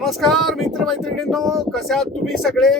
नमस्कार मित्र मैत्रिणींनो कसे आहात तुम्ही सगळे?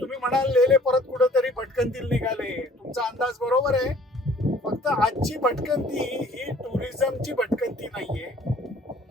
तुम्ही म्हणाल लेले परत कुठंतरी भटकंतील निघाले. तुमचा अंदाज बरोबर आहे. फक्त आजची भटकंती ही टुरिझमची भटकंती नाहीये.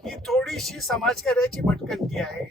ही थोडीशी समाजकार्याची भटकंती आहे.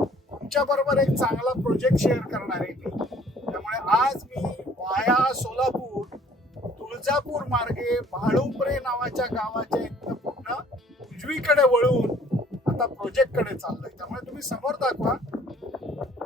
तुमच्या बरोबर एक चांगला प्रोजेक्ट शेअर करणार आहे मी. त्यामुळे आज मी वाया सोलापूर तुळजापूर मार्गे भाळुंबरे नावाच्या गावाच्या पूर्ण उजवीकडे वळून आता प्रोजेक्टकडे चाललंय. त्यामुळे तुम्ही समोर दाखवा.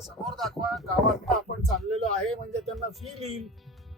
समोर दाखवा गावात आपण चाललेलो आहे म्हणजे त्यांना फील येईल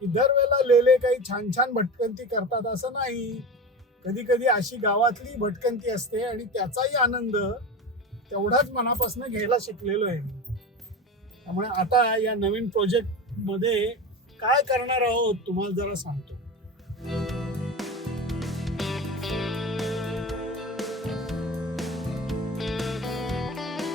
की दरवेळेला लेले काही छान छान भटकंती करतात असं नाही. कधी कधी अशी गावातली भटकंती असते आणि त्याचाही आनंद तेवढाच मनापासून घ्यायला शिकलेलो आहे. त्यामुळे आता या नवीन प्रोजेक्टमध्ये काय करणार आहोत तुम्हाला जरा सांगतो.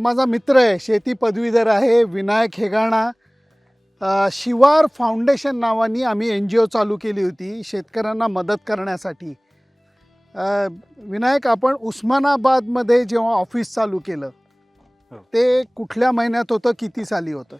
माझा मित्र आहे शेती पदवीधर आहे विनायक हेगाणा. शिवार फाउंडेशन नावानी आम्ही एन जी ओ चालू केली होती शेतकऱ्यांना मदत करण्यासाठी. विनायक आपण उस्मानाबादमध्ये जेव्हा ऑफिस चालू केलं हो. ते कुठल्या महिन्यात होतं किती साली होतं?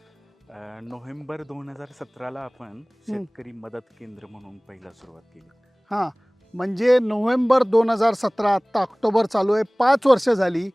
नोव्हेंबर दोन हजार सतराला आपण शेतकरी मदत केंद्र म्हणून पहिला सुरुवात केली. हां म्हणजे नोव्हेंबर दोन हजार सतरा आत्ता ऑक्टोबर चालू आहे पाच वर्ष झाली.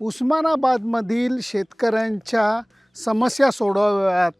उस्मानाबादमधील शेतकऱ्यांच्या समस्या सोडवाव्यात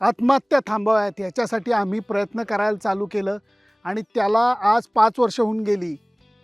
आत्महत्या थांबवाव्यात याच्यासाठी आम्ही प्रयत्न करायला चालू केलं आणि त्याला आज पाच वर्ष होऊन गेली.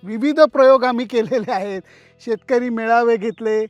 विविध प्रयोग आम्ही केलेले आहेत. शेतकरी मेळावे घेतले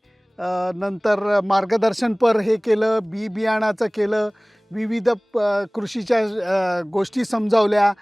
नंतर मार्गदर्शनपर हे केलं बी बियाणाचं केलं विविध प- कृषीच्या गोष्टी समजावल्या.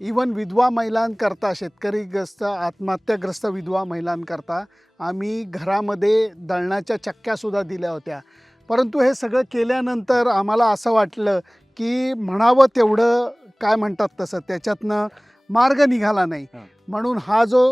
इवन विधवा महिलांकरता शेतकरीग्रस्त आत्महत्याग्रस्त विधवा महिलांकरता आम्ही घरामध्ये दळणाच्या चक्क्यासुद्धा दिल्या होत्या. परंतु हे सगळं केल्यानंतर आम्हाला असं वाटलं की म्हणावं तेवढं काय म्हणतात तसं त्याच्यातनं मार्ग निघाला नाही. म्हणून हा जो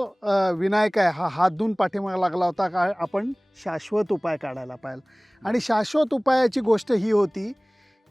विनायक आहे हा हात धुवून पाठीमागा लागला होता का आपण शाश्वत उपाय काढायला पाहिजे आणि शाश्वत उपायाची गोष्ट ही होती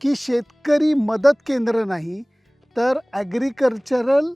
की शेतकरी मदत केंद्र नाही तर agricultural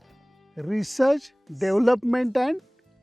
research development and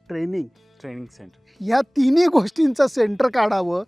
training training centre ह्या तिन्ही गोष्टींचं सेंटर काढावं.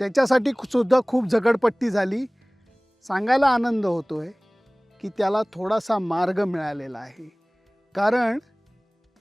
त्याच्यासाठी सुद्धा खूप झगडपट्टी झाली. सांगायला आनंद होतो आहे की त्याला थोडासा मार्ग मिळालेला आहे. कारण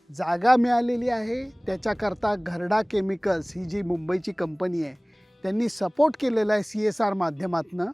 जागा मिळालेली आहे. त्याच्याकरता घरडा केमिकल्स ही जी मुंबईची कंपनी आहे त्यांनी सपोर्ट केलेला आहे सी एस आर माध्यमातनं.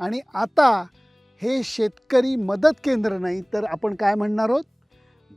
आणि आता हे शेतकरी मदत केंद्र नाही तर आपण काय म्हणणार आहोत?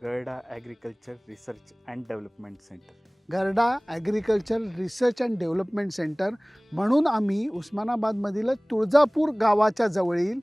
Garda agriculture research and development centre. Garda agriculture research and development centre म्हणून आम्ही उस्मानाबादमधील तुळजापूर गावाच्या जवळील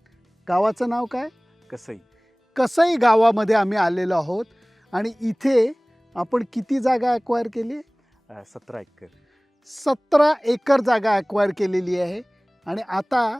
गावाचं नाव काय? कसंही कसई गावामध्ये आम्ही आलेलो आहोत आणि इथे आपण किती जागा ॲक्वायर केली? सतरा एकर. सतरा एकर जागा ॲक्वायर केलेली आहे. आणि आता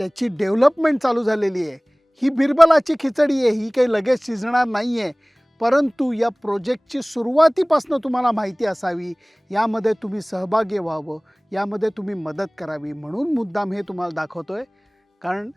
त्याची डेव्हलपमेंट चालू झालेली आहे. ही बिरबलाची खिचडी आहे ही काही लगेच शिजणार नाही आहे परंतु या प्रोजेक्टची सुरुवातीपासून तुम्हाला माहिती असावी. यामध्ये तुम्ही सहभागी व्हावं. यामध्ये तुम्ही मदत करावी म्हणून मुद्दाम हे तुम्हाला दाखवतो आहे कारण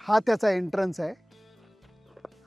हा त्याचा एंट्रन्स आहे.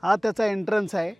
हा त्याचा एंट्रन्स आहे.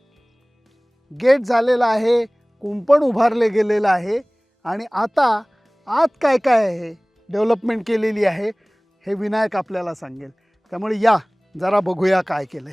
गेट झालेला आहे कुंपण उभारले गेलेलं आहे आणि आता आत काय काय आहे? डेव्हलपमेंट केलेली आहे. हे विनायक आपल्याला सांगेल. त्यामुळे या जरा बघूया काय केलंय.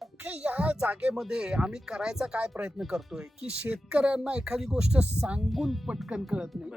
मुख्य या जागेमध्ये आम्ही करायचा काय प्रयत्न करतोय? की शेतकऱ्यांना एखादी गोष्ट सांगून पटकन कळत नाही.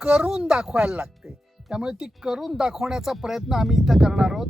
करून दाखवायला लागते. त्यामुळे ती करून दाखवण्याचा प्रयत्न आम्ही इथं करणार आहोत.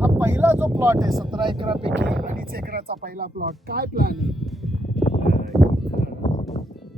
हा पहिला जो प्लॉट आहे सतरा एकरापैकी अडीच एकराचा पहिला प्लॉट काय प्लॅन आहे?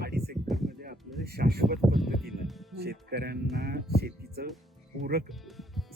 अडीच एकरमध्ये आपल्याला शाश्वत पद्धतीनं शेतकऱ्यांना शेतीचं पूरक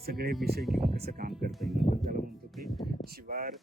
सगळे विषय घेऊन कसं काम करता येईल? आपण त्याला म्हणतो की शिवार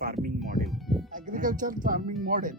farming model agriculture farming model.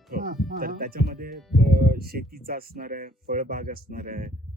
तर त्याच्यामध्ये शेतीचा असणार आहे फळबाग असणार आहे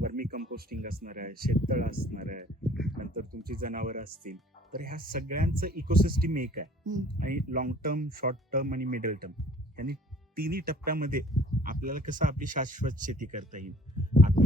वर्मी कंपोस्टिंग असणार आहे शेततळ असणार आहे नंतर तुमची जनावरं असतील. तर ह्या सगळ्यांचं इकोसिस्टीम एक आहे. आणि लॉंग टर्म शॉर्ट टर्म आणि मिडल टर्म यांनी तिन्ही टप्प्यामध्ये आपल्याला कसं आपली शाश्वत शेती करता येईल?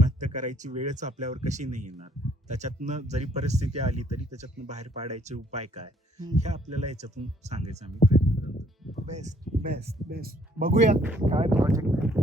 आत्महत्या करायची वेळच आपल्यावर कशी नाही येणार? त्याच्यातनं जरी परिस्थिती आली तरी त्याच्यातनं बाहेर पाडायचे उपाय काय? हे आपल्याला याच्यातून सांगायचा आम्ही प्रयत्न करतो. Best best best. बघूया काय प्रोजेक्ट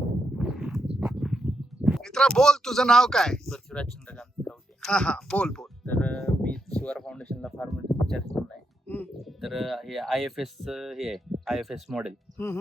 मित्रा बोल तुझं नाव काय? पृथ्वीराज चंद्रकांत हा हा. बोल बोल. तर मी शिवार फाउंडेशनला फार्मर विचार म्हणून आहे. तर हे आय एफ एस हे आहे आय एफ एस मॉडेल.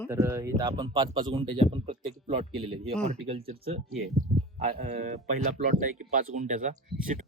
तर इथं आपण पाच पाच गुंठ्याचे आपण प्रत्येक प्लॉट केलेले. हे. हॉर्टिकल्चरचं हे आहे. पहिला प्लॉट आहे की पाच गुंठ्याचा सीट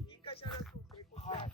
ही. ही हा.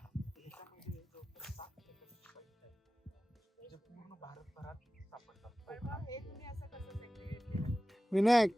विनायक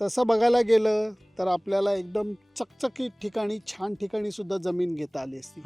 तसं बघायला गेलं तर आपल्याला एकदम चकचकीत ठिकाणी छान ठिकाणी सुद्धा जमीन घेता आली असती.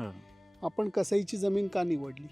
आपण कसईची जमीन का निवडली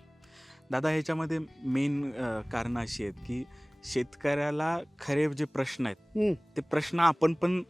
दादा ह्याच्यामध्ये मेन कारण अशी आहेत की शेतकऱ्याला खरे जे प्रश्न. आहेत ते प्रश्न आपण पण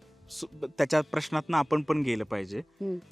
त्याच्या प्रश्नातनं आपण पण गेलं पाहिजे.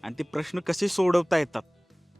आणि ते प्रश्न कसे सोडवता येतात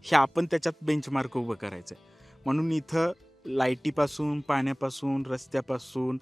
हे आपण त्याच्यात बेंचमार्क उभं करायचं म्हणून इथं लाईटीपासून पाण्यापासून रस्त्यापासून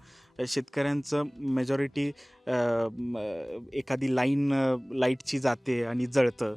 शेतकऱ्यांचं मेजॉरिटी एखादी लाईन लाईटची जाते आणि जळतं.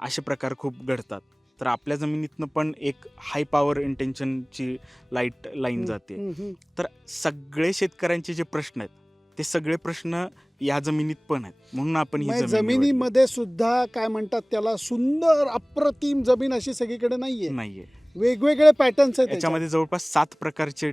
असे प्रकार खूप घडतात तर आपल्या जमिनीतनं पण एक हाय पॉवर इंटेन्शनची लाइट लाईन. जाते. तर सगळे शेतकऱ्यांचे जे प्रश्न आहेत ते सगळे प्रश्न या जमिनीत पण आहेत म्हणून आपण ही. जमिनीमध्ये सुद्धा काय म्हणतात त्याला सुंदर अप्रतिम जमीन अशी सगळीकडे नाहीये नाहीये वेगवेगळे पॅटर्न्स आहेत याच्यामध्ये जवळपास सात प्रकारचे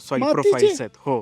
सॉइल? प्रोफाईल्स आहेत हो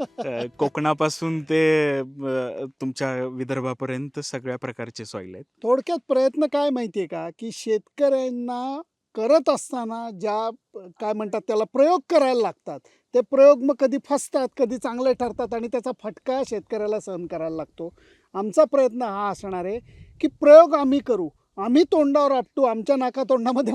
अ, कोकणापासून ते अ, तुमच्या विदर्भापर्यंत सगळ्या प्रकारचे सॉइल आहेत. थोडक्यात प्रयत्न काय माहितीये का? की शेतकऱ्यांना करत असताना ज्या प- काय म्हणतात त्याला प्रयोग करायला लागतात. ते प्रयोग मग कधी फसतात कधी चांगले ठरतात आणि त्याचा फटका शेतकऱ्याला सहन करायला लागतो. आमचा प्रयत्न हा असणार आहे की प्रयोग आम्ही करू. आम्ही तोंडावर आपटू. आमच्या नाका तोंडामध्ये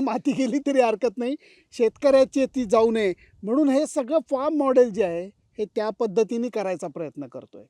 माती गेली तरी हरकत नाही. शेतकऱ्याची ती जाऊ नये. म्हणून हे सगळं फार्म मॉडेल जे आहे हे त्या पद्धतीने करायचा प्रयत्न करतोय.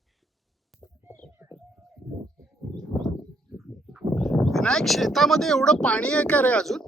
विनायक शेतामध्ये एवढं पाणी आहे का रे अजून?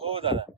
हो दादा.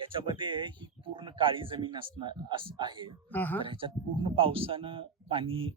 याच्यामध्ये ही पूर्ण काळी जमीन असणार अस- आहे. तर ह्याच्यात पूर्ण पावसानं पाणी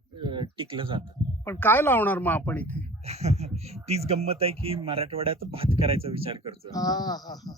टिकलं जातं. पण काय लावणार मग आपण इथे? तीच गंमत आहे की मराठवाड्यात भात करायचा विचार करतो हा, हा, हा.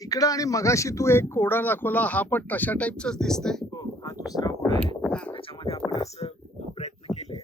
इकडं आणि मगाशी तू एक कोडा दाखवला हा पण तशा टाईपच दिसतंय हो हा दुसरा ओढा आहे त्याच्यामध्ये आपण असं प्रयत्न केले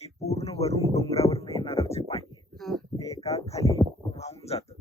की पूर्ण वरून डोंगरावर येणारं जे पाणी आहे हं. ते एका खाली वाहून जातं.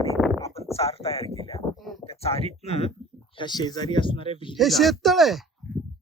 आणि आपण चार तयार केल्या. त्या चारीतनं ह्या शेजारी असणाऱ्या हे विहिरी शेततळ आहे.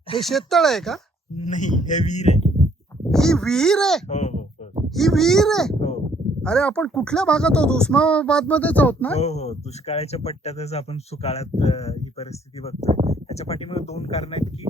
हे शेततळ आहे का? नाही हे विहीर आहे. ही विहीर आहे? हो हो हो. ही विहीर आहे? हो. अरे आपण कुठल्या भागात आहोत? उस्मानाबाद मध्येच आहोत ना? हो हो. दुष्काळाच्या पट्ट्यातच आपण सुकाळात अं, ही परिस्थिती बघतोय. त्याच्या पाठीमागे दोन कारण आहेत की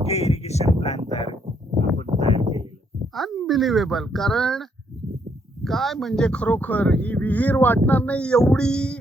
योग्य इरिगेशन प्लॅन तयार आपण तयार केलेला अनबिलिव्हेबल कारण काय म्हणजे खरोखर ही विहीर वाटणार नाही एवढी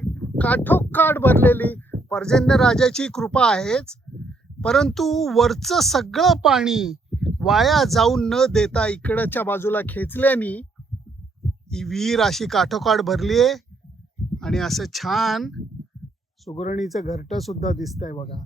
काठोकाठ भरलेली. पर्जन्य राजाची कृपा आहेच. परंतु वरचं सगळं पाणी वाया जाऊन न देता इकडच्या बाजूला खेचल्याने ही विहीर अशी काठोकाठ भरली आहे. आणि असं छान सुगरणीचं घरटंसुद्धा दिसतंय बघा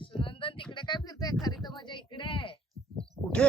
सुनंदन तिकडे काय फिरतोय खरी तर मजा इकडे आहे कुठे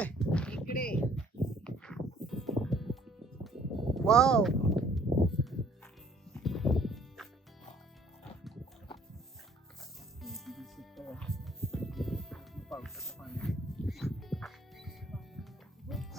इकडे वाव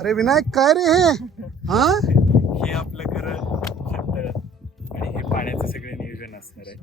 अरे विनायक काय रे हे हा हे आपलं खरं शेततळ आणि हे पाण्याचे सगळे नियोजन असणार आहे.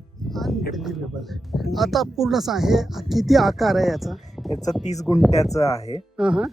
आता पूर्ण सांग हे किती आकार आहे याचा याचं तीस गुंठ्याचं आहे.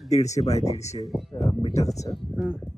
दीडशे बाय दीडशे मीटरचं.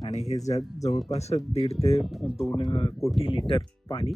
आणि हे ज्या जवळपास दीड ते दोन कोटी लिटर पाणी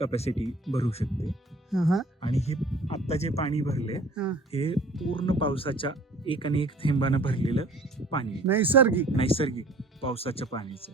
कपॅसिटी भरू शकते. हा आणि हे आता जे पाणी भरले हा. पूर्ण पावसाच्या एक आणि एक थेंबानं भरलेलं पाणी. नैसर्गिक. नैसर्गिक पावसाच्या पाण्याचं.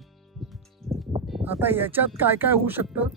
आता याच्यात काय काय होऊ शकतं?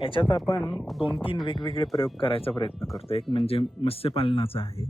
याच्यात आपण दोन तीन वेगवेगळे प्रयोग करायचा प्रयत्न करतो एक म्हणजे मत्स्यपालनाचा आहे.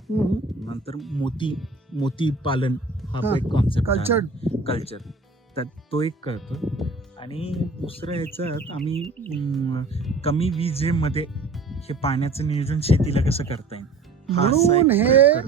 नंतर मोती मोती पालन हा एक कॉन्सेप्ट कल्चर्ड कल्चर तर तो एक करतो आणि दुसरं ह्याच्यात आम्ही कमी विजेमध्ये हे पाण्याचं नियोजन शेतीला कसं करता येईल? म्हणून हे.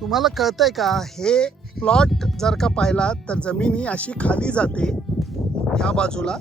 तुम्हाला कळतंय का? हे प्लॉट जर का पाहिला तर जमीन ही अशी खाली जाते ह्या बाजूला.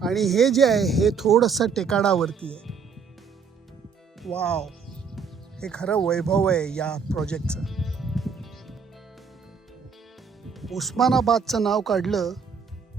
आणि हे जे आहे हे थोडंसं टेकाडावरती आहे. वाव! हे खरं वैभव आहे या प्रोजेक्टचं उस्मानाबादचं नाव काढलं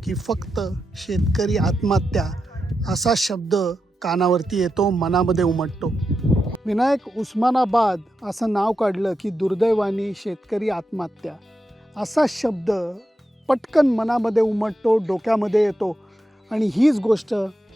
की फक्त शेतकरी आत्महत्या असा शब्द कानावरती येतो मनामध्ये उमटतो विनायक उस्मानाबाद असं नाव काढलं की दुर्दैवानी शेतकरी आत्महत्या असा शब्द पटकन मनामध्ये उमटतो डोक्यामध्ये येतो आणि हीच गोष्ट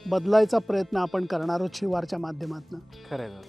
बदलायचा प्रयत्न आपण करणार आहोत शिवारच्या माध्यमातून खरं.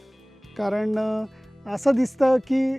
कारण असं दिसतं की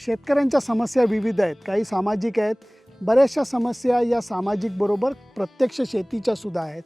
शेतकऱ्यांच्या समस्या विविध आहेत काही सामाजिक आहेत बऱ्याचशा समस्या या सामाजिक बरोबर प्रत्यक्ष शेतीच्या सुद्धा आहेत.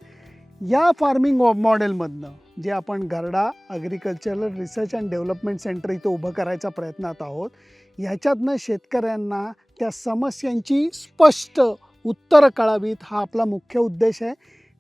या फार्मिंग मॉडेलमधनं जे आपण Garda agricultural research and development centre इथे उभं करायचा प्रयत्नात आहोत ह्याच्यातनं शेतकऱ्यांना त्या समस्यांची स्पष्ट उत्तरं कळावीत हा आपला मुख्य उद्देश आहे.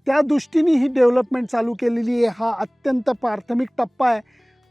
त्या दृष्टीने ही डेव्हलपमेंट चालू केलेली आहे हा अत्यंत प्राथमिक टप्पा आहे.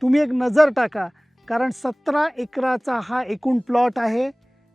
तुम्ही एक नजर टाका कारण सतरा एकराचा हा एकूण प्लॉट आहे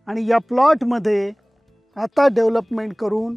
आणि या प्लॉटमध्ये आता डेव्हलपमेंट करून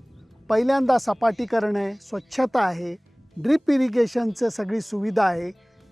पहिल्यांदा सपाटीकरण आहे स्वच्छता आहे ड्रिप इरिगेशनचं सगळी सुविधा आहे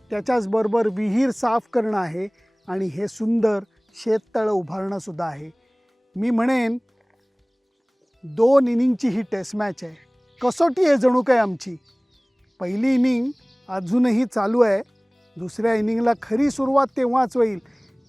त्याच्याचबरोबर विहीर साफ करणं आहे आणि हे सुंदर शेततळं उभारणंसुद्धा आहे. मी म्हणेन दोन इनिंगची ही टेस्ट मॅच आहे. कसोटी आहे जणू काय आमची. पहिली इनिंग अजूनही चालू आहे. दुसऱ्या इनिंगला खरी सुरुवात तेव्हाच होईल.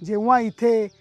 जेव्हा इथे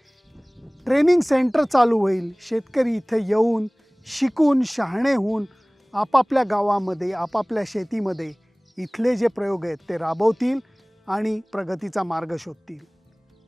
ट्रेनिंग सेंटर चालू होईल. शेतकरी इथे येऊन शिकून शहाणे होऊन आपापल्या गावामध्ये आपापल्या शेतीमध्ये इथले जे प्रयोग आहेत ते राबवतील आणि प्रगतीचा मार्ग शोधतील.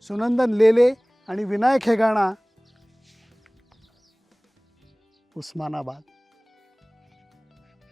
सुनंदन लेले आणि विनायक हेगाणा उस्मानाबाद.